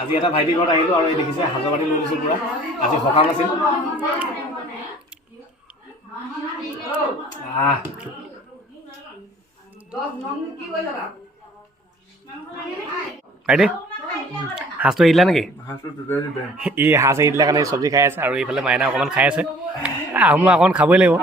আজি এটা ভাইটি ঘৰত আহিলোঁ আৰু এই দেখিছে সাজৰ পাতি লৈ লৈছোঁ পূৰা। আজি সকাম আছিল। ভাইটি সাজটো এৰিলা নেকি? ই সাজ এৰি দিলে কাৰণে চব্জি খাই আছে আৰু এইফালে মাইনা অকণমান খাই আছে। আহোম অকণমান খাবই লাগিব।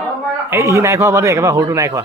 এই সি নাই খোৱা বাৰু একেবাৰে সৰুটো নাই খোৱা।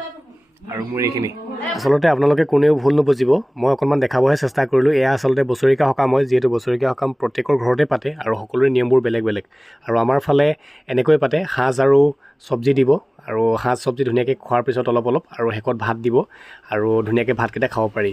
আৰু মোৰ এইখিনি। আচলতে আপোনালোকে কোনেও ভুল নুবুজিব। মই অকণমান দেখাবহে চেষ্টা কৰিলোঁ। এয়া আচলতে বছৰেকীয়া সকাম হয় যিহেতু বছৰেকীয়া সকাম প্ৰত্যেকৰ ঘৰতে পাতে আৰু সকলোৰে নিয়মবোৰ বেলেগ বেলেগ। আৰু আমাৰ ফালে এনেকৈ পাতে সাজ আৰু চব্জি দিব আৰু সাজ চব্জি ধুনীয়াকৈ খোৱাৰ পিছত অলপ অলপ আৰু শেষত ভাত দিব আৰু ধুনীয়াকৈ ভাতকেইটা খাব পাৰি।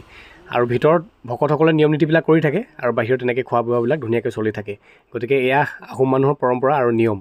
আৰু ভিতৰত ভকতসকলে নিয়ম নীতিবিলাক কৰি থাকে আৰু বাহিৰত তেনেকৈ খোৱা বোৱাবিলাক ধুনীয়াকৈ চলি থাকে। গতিকে এয়া আহোম মানুহৰ পৰম্পৰা আৰু নিয়ম।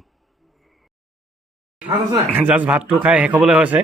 জাষ্ট ভাতটো খাই শেষ হ'বলৈ হৈছে।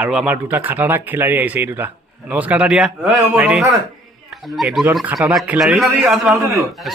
আৰু আমাৰ দুটা খাতাৰনাক খিলাৰী আহিছে এই দুটা। নমস্কাৰ এটা দিয়া। এই দুজন খাতাৰনাক খিলাৰী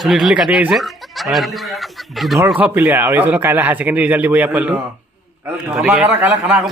চুলি তুলি কাটি আহিছে। মানে দুধৰ্ষ প্লেয়াৰ। আৰু এইজনৰ কাইলৈ হায়াৰ ছেকেণ্ডেৰী ৰিজাল্ট দিব ইয়াৰ পোৱালিটো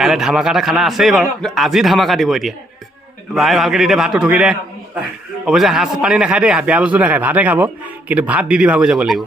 কাইলৈ ধামাকা এটা খানা আছেই বাৰু। আজি ধামাকা দিব এতিয়া। বাই ভালকৈ দি দে ভাতটো ঠুকি দে। অৱশ্যে সাজ পানী নাখায় দেই বেয়া বস্তু নাখায় ভাতে খাব। কিন্তু ভাত দি দি ভাগি যাব লাগিব।